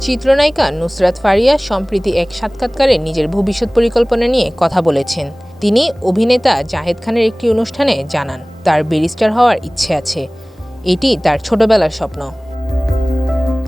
চিত্রনায়িকা নুসরাত ফারিয়া সম্প্রতি এক সাক্ষাৎকারে নিজের ভবিষ্যৎ পরিকল্পনা নিয়ে কথা বলেছেন। তিনি অভিনেতা জাহেদ খানের একটি অনুষ্ঠানে জানান, তার ব্যারিস্টার হওয়ার ইচ্ছে আছে। এটি তার ছোটবেলার স্বপ্ন।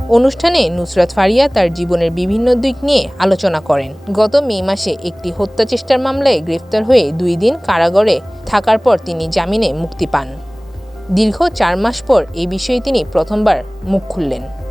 অনুষ্ঠানে নুসরাত ফারিয়া তার জীবনের বিভিন্ন দিক নিয়ে আলোচনা করেন। গত মে মাসে একটি হত্যা চেষ্টার মামলায় গ্রেফতার হয়ে দুই দিন কারাগারে থাকার পর তিনি জামিনে মুক্তি পান। দীর্ঘ চার মাস পর এই বিষয়ে তিনি প্রথমবার মুখ খুললেন।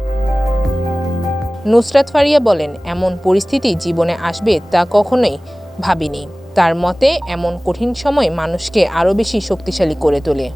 নুসরাত ফারিয়া বলেন, এমন পরিস্থিতি জীবনে আসবে তা কখনোই ভাবিনি। তার মতে, এমন কঠিন সময় মানুষকে আরও বেশি শক্তিশালী করে তোলে।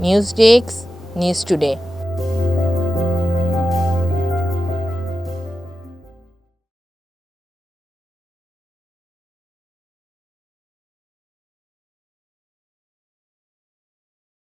News desk, news today.